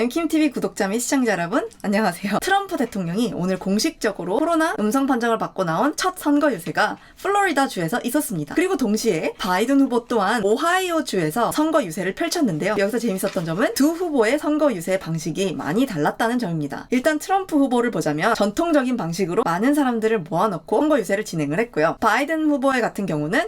엠킴TV 구독자 및 시청자 여러분, 안녕하세요. 트럼프 대통령이 오늘 공식적으로 코로나 음성 판정을 받고 나온 첫 선거 유세가 플로리다 주에서 있었습니다. 그리고 동시에 바이든 후보 또한 오하이오 주에서 선거 유세를 펼쳤는데요. 여기서 재밌었던 점은 두 후보의 선거 유세 방식이 많이 달랐다는 점입니다. 일단 트럼프 후보를 보자면 전통적인 방식으로 많은 사람들을 모아놓고 선거 유세를 진행을 했고요. 바이든 후보의 같은 경우는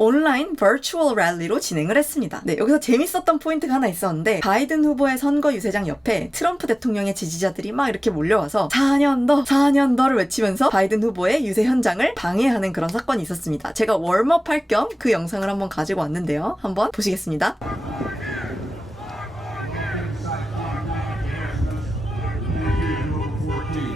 온라인 버추얼 랠리로 진행을 했습니다. 네, 여기서 재밌었던 포인트가 하나 있었는데 바이든 후보의 선거 유세장 옆에 트럼프 대통령의 지지자들이 막 이렇게 몰려와서 4년 더, 4년 더를 외치면서 바이든 후보의 유세 현장을 방해하는 그런 사건이 있었습니다. 제가 웜업 할 겸 그 영상을 한번 가지고 왔는데요. 한번 보시겠습니다.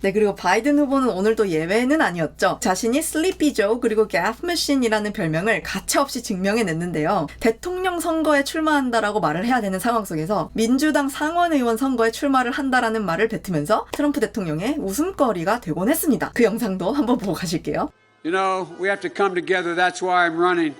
네, 그리고 바이든 후보는 오늘도 예외는 아니었죠. 자신이 슬리피 조 그리고 갭머신이라는 별명을 가차없이 증명해냈는데요. 대통령 선거에 출마한다라고 말을 해야 되는 상황 속에서 민주당 상원의원 선거에 출마를 한다라는 말을 뱉으면서 트럼프 대통령의 웃음거리가 되곤 했습니다. 그 영상도 한번 보고 가실게요. You know, we have to come together. That's why I'm running.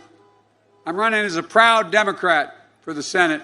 I'm running as a proud Democrat for the Senate.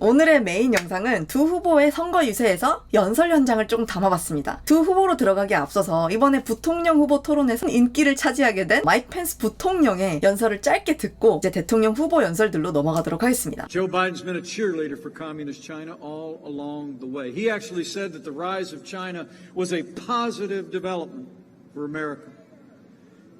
오늘의 메인 영상은 두 후보의 선거 유세에서 연설 현장을 조금 담아봤습니다. 두 후보로 들어가기에 앞서서 이번에 부통령 후보 토론에서 인기를 차지하게 된 마이크 펜스 부통령의 연설을 짧게 듣고 이제 대통령 후보 연설들로 넘어가도록 하겠습니다. Joe Biden's been a cheerleader for communist China all along the way. He actually said that the rise of China was a positive development for America.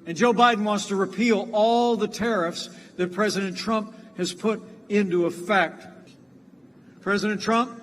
And Joe Biden wants to repeal all the tariffs that President Trump has put into effect. President Trump,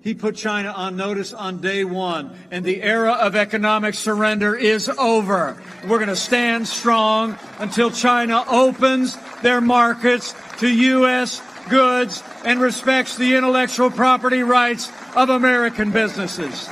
he put China on notice on day one, and the era of economic surrender is over. We're going to stand strong until China opens their markets to U.S. goods and respects the intellectual property rights of American businesses.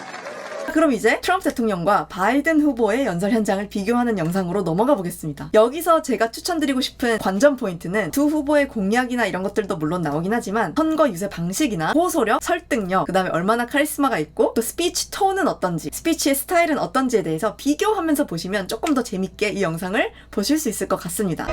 그럼 이제 트럼프 대통령과 바이든 후보의 연설 현장을 비교하는 영상으로 넘어가 보겠습니다. 여기서 제가 추천드리고 싶은 관전 포인트는 두 후보의 공약이나 이런 것들도 물론 나오긴 하지만 선거 유세 방식이나 호소력, 설득력, 그 다음에 얼마나 카리스마가 있고 또 스피치 톤은 어떤지, 스피치의 스타일은 어떤지에 대해서 비교하면서 보시면 조금 더 재밌게 이 영상을 보실 수 있을 것 같습니다.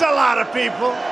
Hello,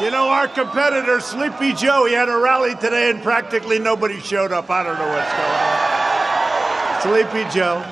You know, our competitor, Sleepy Joe, he had a rally today and practically nobody showed up. I don't know what's going on. Sleepy Joe.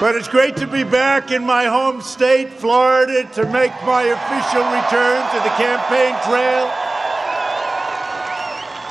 But it's great to be back in my home state, Florida, to make my official return to the campaign trail.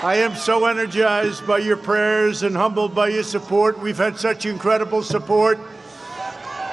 I am so energized by your prayers and humbled by your support. We've had such incredible support.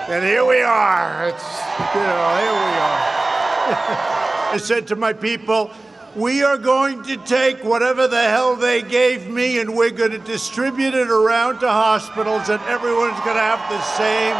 And here we are. It's, you know, here we are. I said to my people, we are going to take whatever the hell they gave me and we're going to distribute it around to hospitals and everyone's going to have the same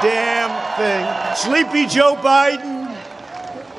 damn thing. Sleepy Joe Biden,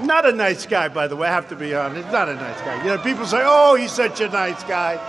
not a nice guy, by the way. I have to be honest. Not a nice guy. You know, people say, "Oh, he's such a nice guy."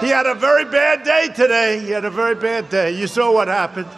He had a very bad day today. He had a very bad day. You saw what happened.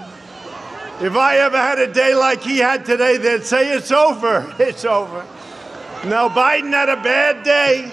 If I ever had a day like he had today, they'd say it's over. It's over. Now Biden had a bad day.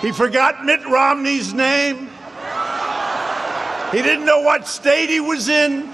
He forgot Mitt Romney's name. He didn't know what state he was in.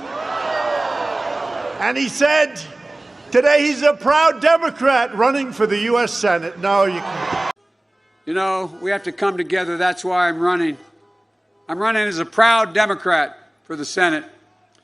And he said, Today he's a proud Democrat running for the U.S. Senate. No, you can't. You know, we have to come together. That's why I'm running. I'm running as a proud Democrat for the Senate.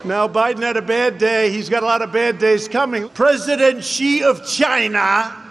Now, Biden had a bad day. He's got a lot of bad days coming. President Xi of China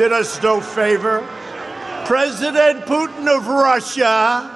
did us no favor. President Putin of Russia.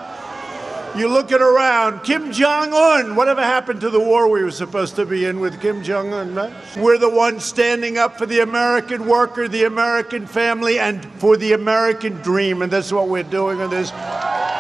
You're looking around. Kim Jong un. Whatever happened to the war we were supposed to be in with Kim Jong un? Right? We're the ones standing up for the American worker, the American family, and for the American dream. And that's what we're doing on this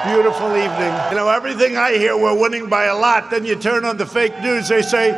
beautiful evening. You know, everything I hear, we're winning by a lot. Then you turn on the fake news, they say,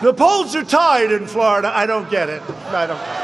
the polls are tied in Florida. I don't get it. I don't.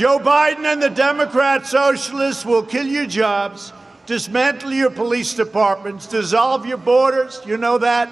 Joe Biden and the Democrat socialists will kill your jobs, dismantle your police departments, dissolve your borders, you know that,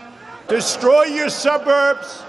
destroy your suburbs,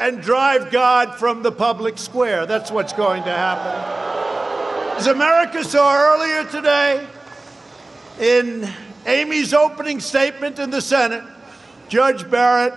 and drive God from the public square. That's what's going to happen. As America saw earlier today, in Amy's opening statement in the Senate, Judge Barrett,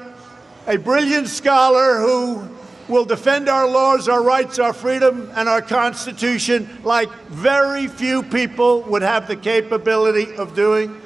a brilliant scholar who will defend our laws, our rights, our freedom, and our Constitution like very few people would have the capability of doing.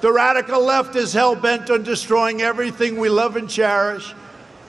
The radical left is hell bent on destroying everything we love and cherish.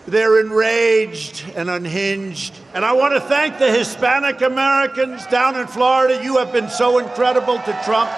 They're enraged and unhinged. And I want to thank the Hispanic Americans down in Florida. You have been so incredible to Trump.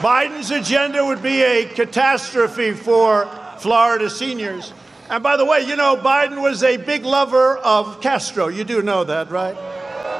Biden's agenda would be a catastrophe for Florida seniors. And by the way, you know, Biden was a big lover of Castro. You do know that, right?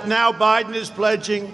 Now Biden is pledging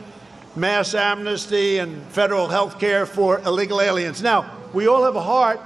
mass amnesty and federal health care for illegal aliens. Now, we all have a heart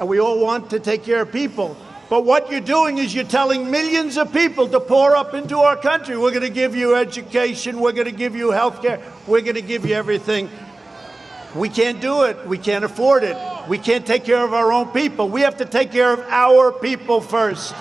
and we all want to take care of people. But what you're doing is you're telling millions of people to pour up into our country. We're going to give you education, we're going to give you health care, we're going to give you everything. We can't do it. We can't afford it. We can't take care of our own people. We have to take care of our people first.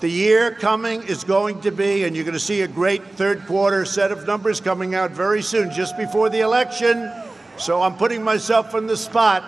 The year coming is going to be, and you're going to see a great third quarter set of numbers coming out very soon, just before the election. So I'm putting myself on the spot.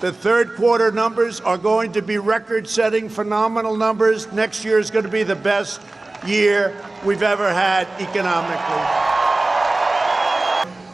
The third quarter numbers are going to be record setting, phenomenal numbers. Next year is going to be the best year we've ever had economically.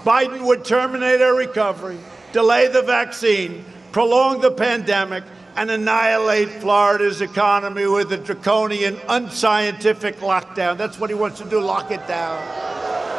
Biden would terminate our recovery, delay the vaccine, prolong the pandemic, and annihilate Florida's economy with a draconian, unscientific lockdown. That's what he wants to do, lock it down.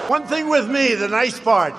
One thing with me, the nice part,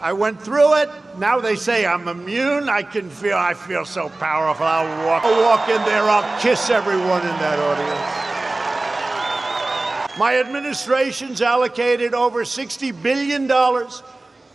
I went through it. Now they say I'm immune. I can feel, I feel so powerful. I'll walk, I'll walk in there, I'll kiss everyone in that audience. My administration's allocated over $60 billion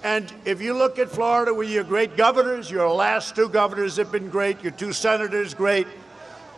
and if you look at Florida with your great governors, your last two governors have been great, your two senators, great.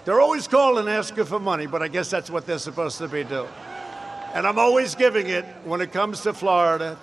They're always calling asking for money, but I guess that's what they're supposed to be doing. And I'm always giving it when it comes to Florida.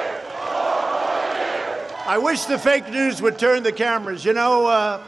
I wish the fake news would turn the cameras. You know, uh,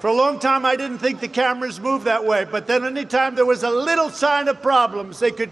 for a long time I didn't think the cameras moved that way, but then anytime there was a little sign of problems, they could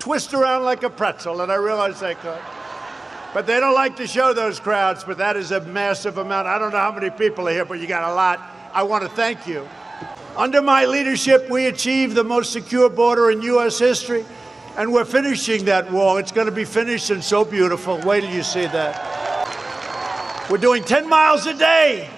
twist around like a pretzel, and I realized they could. But they don't like to show those crowds, but that is a massive amount. I don't know how many people are here, but you got a lot. I want to thank you. Under my leadership, we achieved the most secure border in U.S. history, and we're finishing that wall. It's going to be finished and so beautiful. Wait till you see that. We're doing 10 miles a day.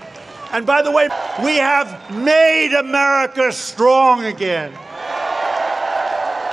And by the way, we have made America strong again.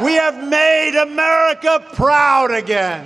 We have made America proud again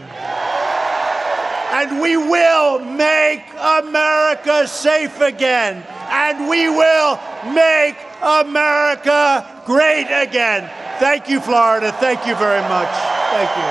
and we will make America safe again, and we will make America great again. Thank you, Florida. Thank you very much. Thank you.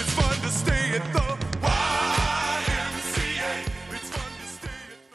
It's fun to stay at the YMCA. It's fun to stay at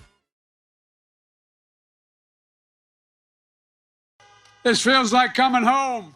the This feels like coming home.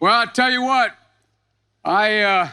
Well, I tell you what, I, uh,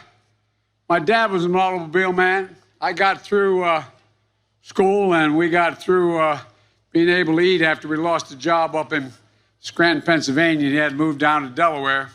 my dad was an automobile man. I got through uh, school and we got through uh, being able to eat after we lost a job up in Scranton, Pennsylvania. He had moved down to Delaware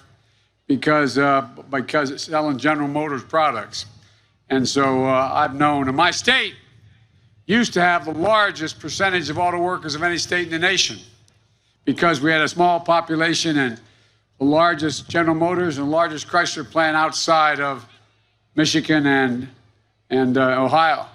because uh, because selling General Motors products. And so uh, I've known, and my state used to have the largest percentage of auto workers of any state in the nation because we had a small population and the largest General Motors and largest Chrysler plant outside of Michigan and and uh, Ohio.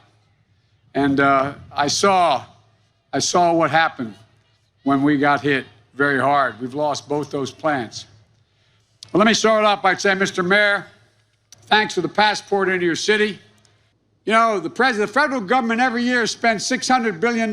And uh, I saw I saw what happened when we got hit very hard. We've lost both those plants. Well, let me start off by saying, Mr. Mayor, thanks for the passport into your city. You know, the president, the federal government every year spends $600 billion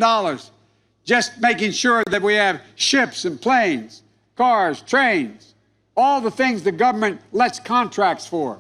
just making sure that we have ships and planes, cars, trains, all the things the government lets contracts for.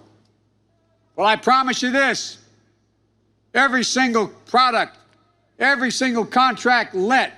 Well, I promise you this every single product, every single contract let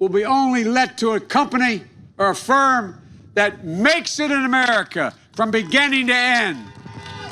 will be only let to a company or a firm that makes it in America from beginning to end.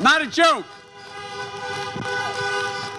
Not a joke.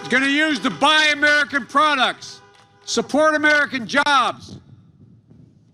It's going to use to buy American products, support American jobs.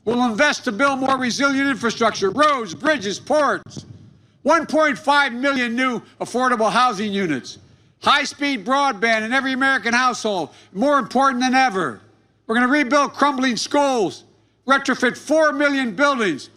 We'll invest to build more resilient infrastructure, roads, bridges, ports. 1.5 million new affordable housing units, high speed broadband in every American household, more important than ever. We're going to rebuild crumbling schools, retrofit 4 million buildings,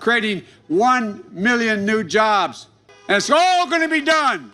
creating 1 million new jobs. And it's all going to be done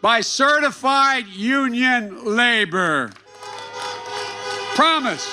by certified union labor. Promise.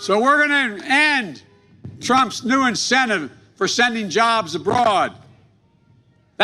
So we're going to end Trump's new incentive for sending jobs abroad.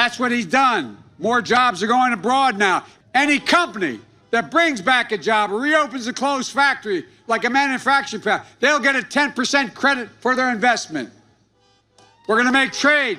That's what he's done. More jobs are going abroad now. Any company that brings back a job or reopens a closed factory, like a manufacturing plant, they'll get a 10% credit for their investment. We're going to make trade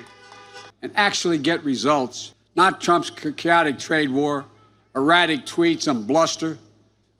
and actually get results, not Trump's chaotic trade war, erratic tweets, and bluster.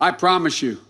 I promise you,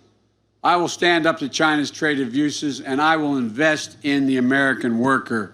I will stand up to China's trade abuses and I will invest in the American worker.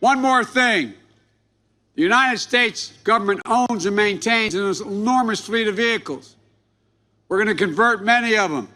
One more thing. The United States government owns and maintains an enormous fleet of vehicles. We're going to convert many of them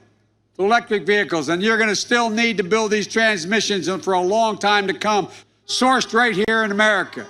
to electric vehicles, and you're going to still need to build these transmissions for a long time to come, sourced right here in America.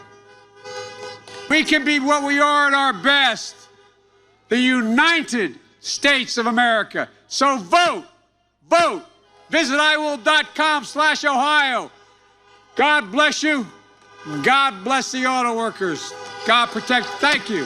We can be what we are at our best the United States of America. So vote, vote. Visit iwill.com slash Ohio. God bless you. God bless the auto workers. God protect. Thank you.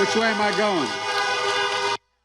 Which way am I going?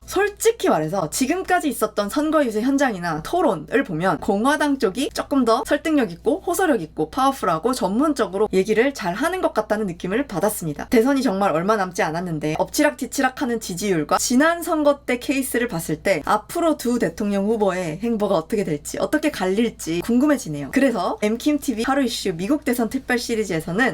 솔직히 말해서 지금까지 있었던 선거 유세 현장이나 토론을 보면 공화당 쪽이 조금 더 설득력 있고 호소력 있고 파워풀하고 전문적으로 얘기를 잘 하는 것 같다는 느낌을 받았습니다. 대선이 정말 얼마 남지 않았는데 엎치락뒤치락 하는 지지율과 지난 선거 때 케이스를 봤을 때 앞으로 두 대통령 후보의 행보가 어떻게 될지 어떻게 갈릴지 궁금해지네요. 그래서 엠킴TV 하루 이슈 미국 대선 특별 시리즈에서는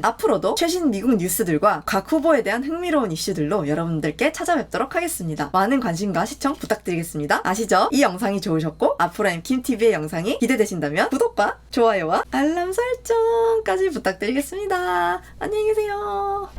앞으로도 최신 미국 뉴스들과 각 후보에 대한 흥미로운 이슈들로 여러분들께 찾아뵙도록 하겠습니다. 많은 관심과 시청 부탁드리겠습니다. 아시죠? 이 영상이 좋으셨고 앞으로 엠킴TV의 영상이 기대되신다면 구독과 좋아요와 알람 설정까지 부탁드리겠습니다. 안녕히 계세요.